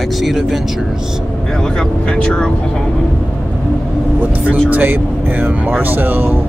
Backseat Adventures Yeah, look up Venture, Oklahoma. with the flute tape and Marcel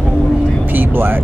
P. Black.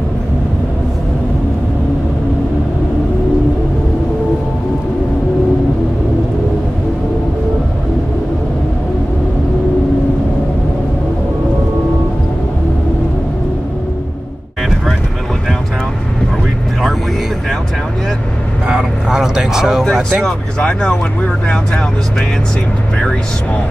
Think so. don't think, I think so because I know when we were downtown, this van seemed very small.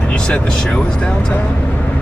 And you said the show is downtown?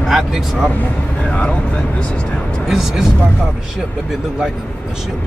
I think so. I don't know. Yeah, I don't think this is downtown. This is, this is why I call it a ship. That bit look like a, a ship.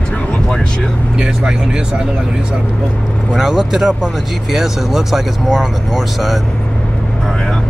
It's gonna look like a ship. Yeah, it's like on the inside, look like on the inside of the boat. when I looked it up on the GPS, it looks like it's more on the north side. Oh yeah.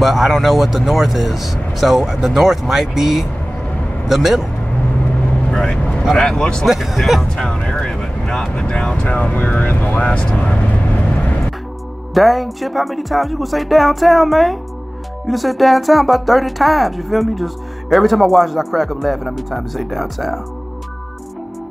But I don't know what the north is. So the north might be the middle. That looks like a downtown area, but not the downtown we were in the last time. Dang, Chip, how many times you gonna say downtown, man? You can say downtown about 30 times, you feel me? Just every time I watch it, I crack up laughing how many times you say downtown.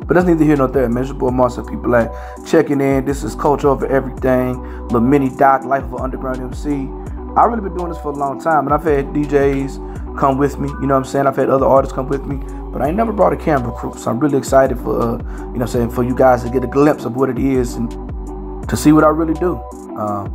But that's neither here nor there, man. It's your boy Marcel P. Black checking in. This is Culture Over Everything, Little Mini Doc, Life of an Underground MC. i really been doing this for a long time, and I've had DJs come with me, you know what I'm saying? I've had other artists come with me, but I ain't never brought a camera crew. So I'm really excited for, uh, you know what I'm saying, for you guys to get a glimpse of what it is and to see what I really do. Uh,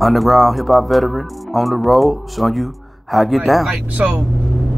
underground hip hop veteran on the road, showing you how I get down. Like so,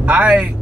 I.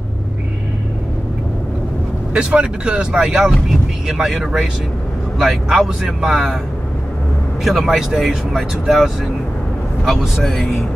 It's funny because like y'all meet me in my iteration. Like I was in my Killer Mike stage from like 2000, I would say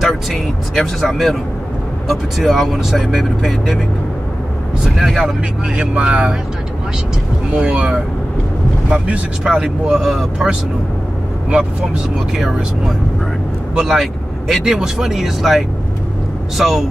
13. Ever since I met him, up until I want to say maybe the pandemic. So now y'all to meet me in my more my music is probably more uh, personal. My performance is more KRS One. Right. But like, and then what's funny is like, so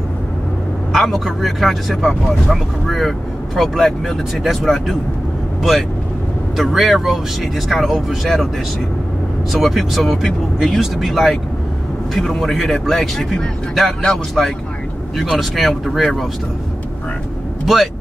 I'm a career conscious hip hop artist. I'm a career pro black militant. That's what I do. But the railroad shit just kind of overshadowed that shit. So where people, so where people, it used to be like people don't want to hear that black shit. People that that was like you're gonna scam with the red railroad stuff. Right. But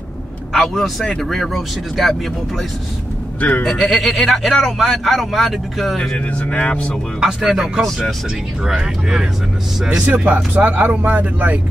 I will say the red railroad shit has got me in more places. Dude. And, and, and, and I, and I don't mind. I don't mind it because and it is an absolute I stand on culture. necessity. Right. It is a necessity. it's hip hop. So I, I don't mind it. Like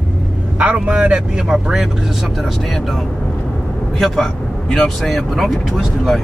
I don't mind that being my brand because it's something I stand on. Hip hop. You know what I'm saying? But don't get it twisted. Like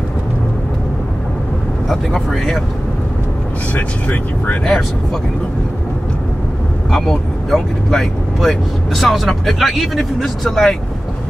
I think I'm Fred Hampton. You said you think you Fred Hampton. Absolutely. I'm on. Don't get it like. But the songs that I'm like, even if you listen to like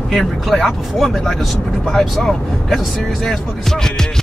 Henry Clay, I perform it like a super duper hype song. That's a serious ass fucking song. It is.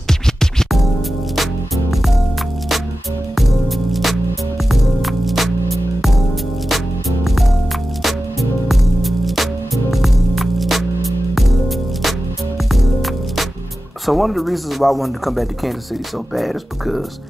So one of the reasons why I wanted to come back to Kansas City so bad is because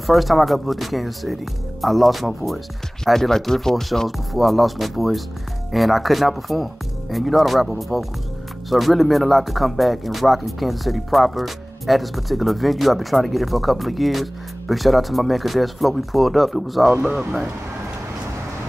the first time I got booked to Kansas City, I lost my voice. I did like three or four shows before I lost my voice, and I could not perform. And you know how to rap over vocals, so it really meant a lot to come back and rock in Kansas City proper at this particular venue. I've been trying to get it for a couple of years. Big shout out to my man Kadesh Flow. We pulled up. It was all love, man.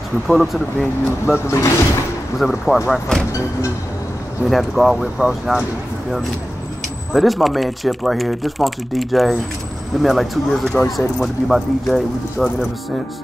So we pulled up to the venue. Luckily, we was able to park right in front of the venue. We didn't have to go all the way across yonder. You feel me? But this my man Chip right here, This Discfunktion DJ. We met like two years ago. He said he wanted to be my DJ. We've been thugging ever since.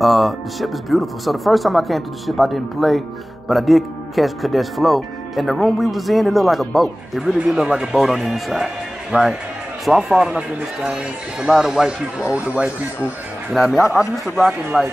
Uh, the ship is beautiful. So the first time I came to the ship, I didn't play, but I did catch Kadesh Flow. And the room we was in, it looked like a boat. It really did look like a boat on the inside, right? So I'm falling up in this thing. It's a lot of white people, older white people. You know what I mean? I, I'm used to rocking like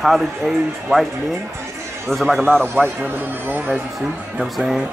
college age white men. There's like a lot of white women in the room, as you see. You know what I'm saying?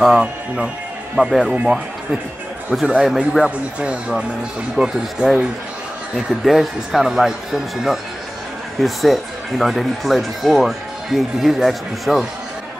Uh, you know, my bad, Umar. but you know, hey man, you rap with your fans, are, man. So we go up to the stage, and Kadesh is kind of like finishing up his set, you know, that he played before he did his actual show.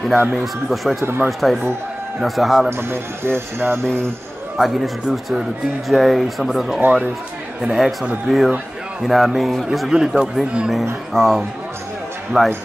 You know what I mean? So we go straight to the merch table. You know, so holler at my man Kadesh. You know what I mean? I get introduced to the DJ, some of the other artists, and the acts on the bill. You know what I mean? It's a really dope venue, man. Um, like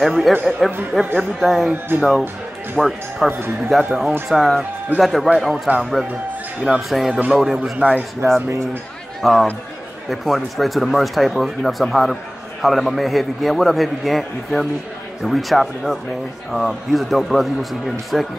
every every, every, every everything you know worked perfectly. We got the on time. We got the right on time rhythm. You know what I'm saying? The load in was nice. You know what I mean? Um, they pointed me straight to the merch table. You know what I'm saying? Holler, holler at my man Heavy Gant. What up, Heavy Gant? You feel me? And we chopping it up, man. Um, he's a dope brother. You gonna see here in a second.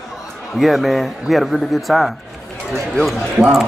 yeah, man, we had a really good time. Just building. Wow.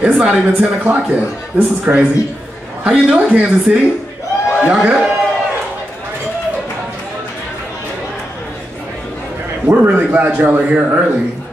It's not even 10 o'clock yet. This is crazy. How you doing, Kansas City? Y'all good? We're really glad y'all are here early.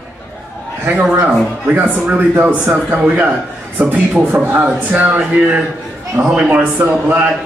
Hang around. We got some really dope stuff coming. We got some people from out of town here. My homie Marcel Black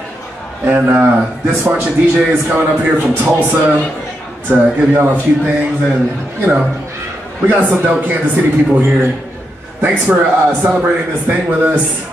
and uh, Discfunktion DJ is coming up here from Tulsa to give y'all a few things. And, you know, we got some dope Kansas City people here. Thanks for uh, celebrating this thing with us.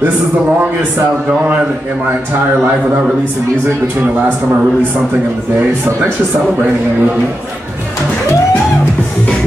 This is the longest I've gone in my entire life without releasing music between the last time I released something and the day. So thanks for celebrating it with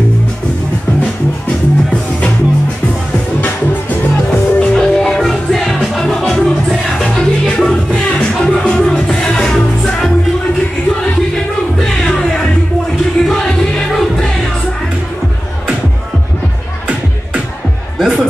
me.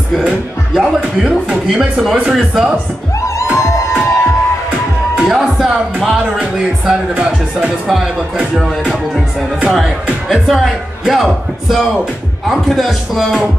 Good. Y'all look beautiful. Can you make some noise for yourselves? Y'all sound moderately excited about yourself. It's probably because you're only a couple drinks in. It's alright. It's alright. Yo, so I'm Kadesh Flow.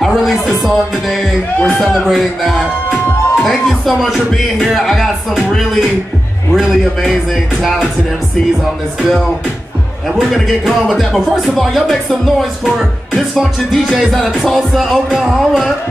I released a song today. We're celebrating that. Thank you so much for being here. I got some really, really amazing, talented MCs on this bill. And we're gonna get going with that. But first of all, y'all make some noise for Discfunktion DJz out of Tulsa, Oklahoma.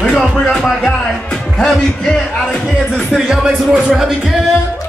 We're gonna bring up my guy, Heavy Gant out of Kansas City. Y'all make some noise for Heavy Gant.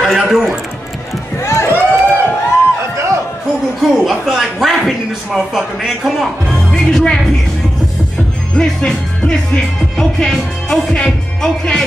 How y'all doing? Let's go. Cool, cool, cool. I feel like rapping in this motherfucker, man. Come on. Niggas rap here. Listen, listen. Okay, okay, okay.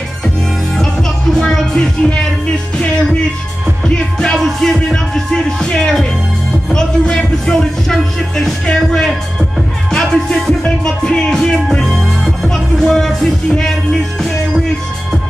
I fucked the world till she had a miscarriage. Gift I was given, I'm just here to share it. Other rappers go to church if they scared. I've been sent to make my pen hemorrhage. I fucked the world till she had a miscarriage.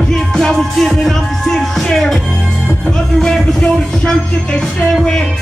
Gift I was given, I'm just here to share it. Other rappers go to church if they stare at.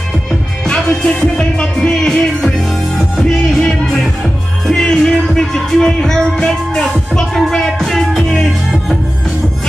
I've been sent to make my pen hemorrhage. Pen hemorrhage. Pen hemorrhage. If you ain't heard nothing else, fucking rap business.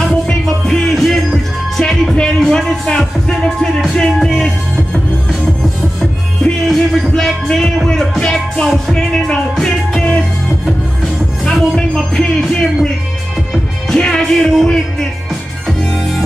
I'm gonna make my pen hemorrhage. Chatty Patty run his mouth, send him to the dentist. Pen hemorrhage, black man with a backbone, standing on business. I'm gonna make my pen hemorrhage. Can I get a witness?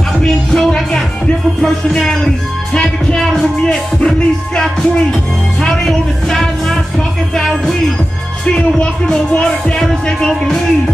I've been told I got different personalities. Haven't counted them yet, but at least got three. How they on the sidelines talking about weed. Still walking on water, doubters ain't gonna believe.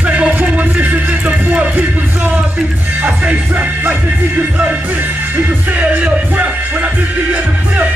Make a coalition in the poor people's army. I stay strapped like the secrets of the bitch. You can say a little prayer when I get the other clip.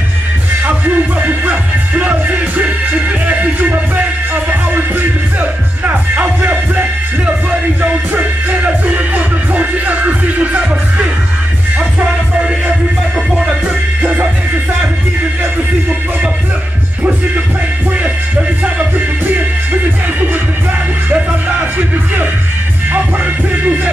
I grew up with rap, blood and grip. If you ask me to my bank, I'ma always bleed the silk. Nah, I'm real black, little buddy don't trip. And I do it for the culture every single time I spit. I'm trying to murder every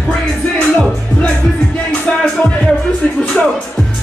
black brains in low. Black visit gang signs on the every single show.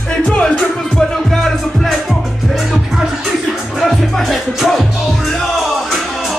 Enjoy strippers, but no God is a black woman. There ain't no contradiction, but I tip my hat to toe. Oh Lord!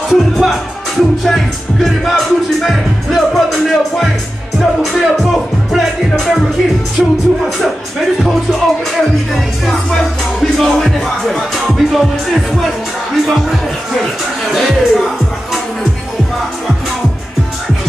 Tupac, 2 Chainz, Goodie Mob Gucci Mane, little brother, Lil Wayne, double bill both, black and American, true to myself, man, it's culture over everything. This way, we going this way, we going this way, we going this way. Hey,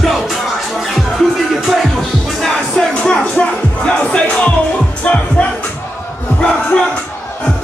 go, rock. Y'all say on, oh, rock, rock, rock, rock,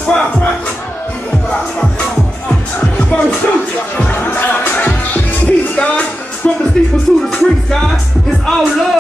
rock, rock. First shoot. Peace, God. From the steeple to the streets, God. It's all love.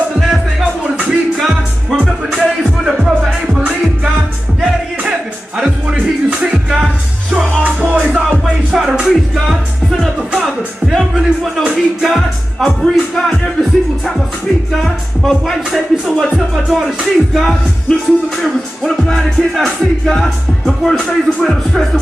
Boys always try to reach, God. Son of the Father, they don't really want no heat, God. I breathe, God, every single time I speak, God. My wife saved me, so I tell my daughter she's God. Look to the mirror when I'm blind and cannot see, God. The worst days are when I'm stressed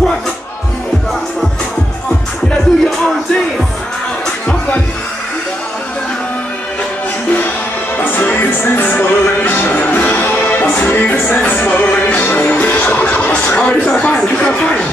rock. And I do your own dance. I'm like, My sweetest inspiration. My sweetest inspiration. all right, it's our final, it's our final.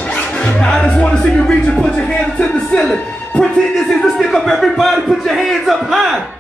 Now I just want to see you reach and put your hands to the ceiling. Pretend this is the stick up, everybody. Put your hands up high.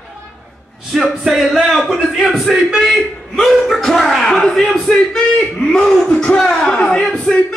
Ship, say it loud. What does MC mean? Move the crowd. What does MC mean? Move the crowd. What does MC mean?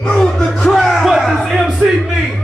Move the crowd. What does MC mean?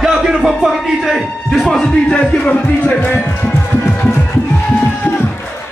Y'all give it up for fucking DJ. This one's a DJ. Give it up for DJ, man.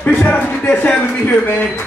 Big shout out to Kadesh having me here, man.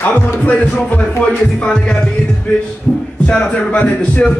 I've been wanting to play this song for like four years. He finally got me in this bitch. Shout out to everybody at the Ship.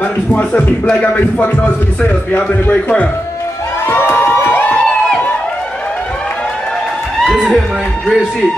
My name is Quan Seven. Black guy make some fucking noise for yourselves, man. I've been a great crowd. This is it, man. Real shit.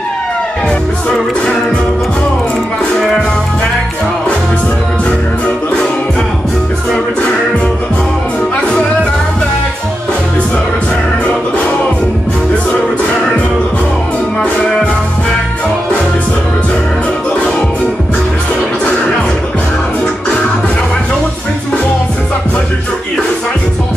It's the return of the home. I said I'm back, y'all.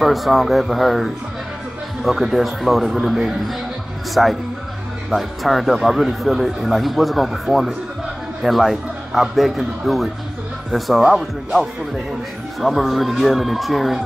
First song I ever heard of Kadesh Flow that really made me excited. Like turned up. I really feel it and like he wasn't gonna perform it. And like I begged him to do it. And so I was drinking, I was full of that Hennessy. So I remember really yelling and cheering.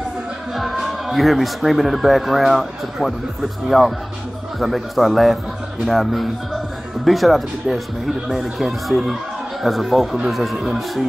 You hear me screaming in the background to the point where he flips me off because I make him start laughing. You know what I mean? But big shout out to Kadesh, man. He the man in Kansas City as a vocalist, as an MC,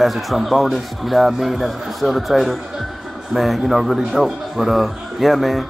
as a trombonist, you know what I mean, as a facilitator. Man, you know, really dope. But uh, yeah, man.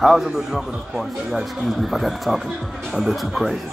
I was a little drunk on this part, so excuse me if I got to talking a little too crazy.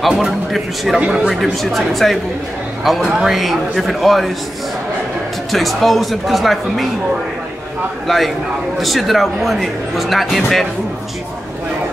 I want to do different shit. I want to bring different shit to the table. I want to bring different artists to, to expose them because, like, for me, like, the shit that I wanted was not in Baton Rouge.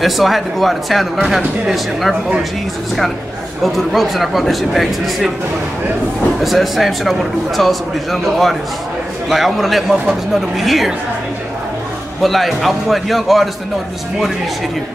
And so I had to go out of town to learn how to do that shit, learn from OGs, and just kind of go through the ropes, and I brought that shit back to the city. And so that same shit I want to do with Tulsa with these younger artists. Like, I want to let motherfuckers know that we here, But like, I want young artists to know there's more than this shit here.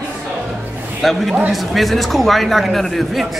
Like, we can do these events, and it's cool. I ain't knocking none of the events.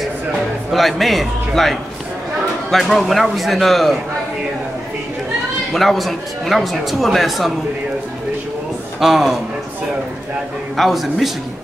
But like, man, like, like, bro, when I was in uh, when I was on when I was on tour last summer, um, I was in Michigan.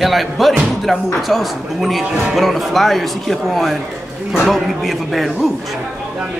And like Buddy knew that I moved to Tulsa, but when he but on the flyers he kept on promoting me being from Baton Rouge.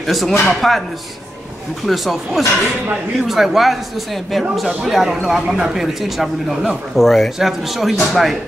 And so one of my partners from Clear Soul Forces, he was like, "Why is he still saying Baton Rouge?" I really I don't know. I'm, I'm not paying attention. I really don't know. Right. So after the show, he was like,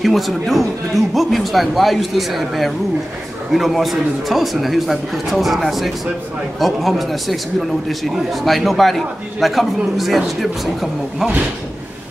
he went to the dude. The dude booked me. He was like, "Why are you still saying Baton Rouge?" You know, Marcel is a Tulsa now. He was like, because Tulsa's not sexy. Oklahoma's not sexy. We don't know what this shit is. Like, nobody, like, coming from Louisiana is different, so you come from Oklahoma.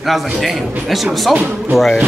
And I was like, damn, that shit was sober. Right.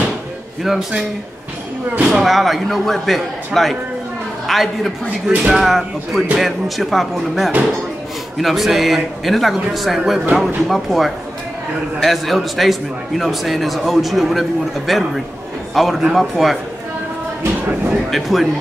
You know what I'm saying? So like, I like, you know what, bet. Like, I did a pretty good job of putting Baton Rouge hip hop on the map. You know what I'm saying? And it's not gonna be the same way, but I wanna do my part as an elder statesman, you know what I'm saying, as an OG or whatever you want, a veteran. I wanna do my part in putting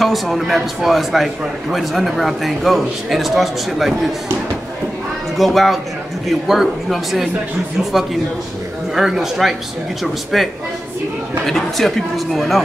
Tulsa on the map as far as like the way this underground thing goes. And it starts with shit like this. You go out, you, you get work, you know what I'm saying? You, you, you fucking, you earn your stripes, you get your respect, and then you tell people what's going on.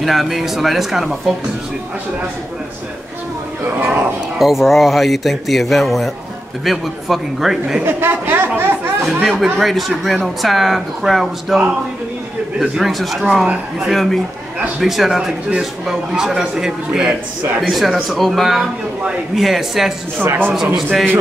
You know what I mean? So like that's kind of my focus and shit. Overall, how you think the event went? The event was fucking great, man. the event went great. The shit ran on time. The crowd was dope. The drinks are strong. You feel me? Big shout out to the Death Flow. Big shout out to Heavy. Big shout out to Oh My. We had saxes and trombones on the stage.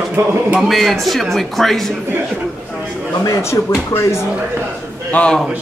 My man Chip went crazy. My man Chip went crazy. Um,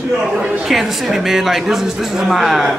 Kansas City, man, like this is this is my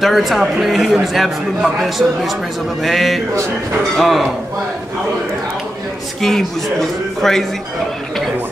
third time playing here. It's absolutely my best show, best experience I've ever had. Um, Skeme was, was crazy.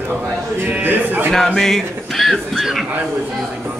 You know what I mean?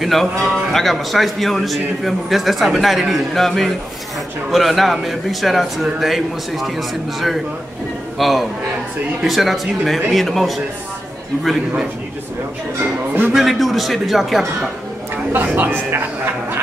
you know, I got my shiesty on this shit, you feel me? That's, that's type of night it is, you know what I mean? But uh, nah, man, big shout out to the 816 Kansas City, Missouri. Um, big shout out to you, man. We in the motion. We really do that. We really do the shit that y'all cap about.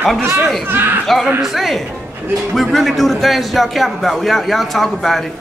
I'm just saying. I'm just saying. We really do the things y'all cap about. Y'all talk about it.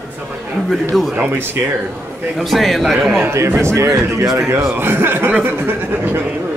We really do it. Don't be scared. I'm saying, like, come on. Can't we, be scared. You gotta go.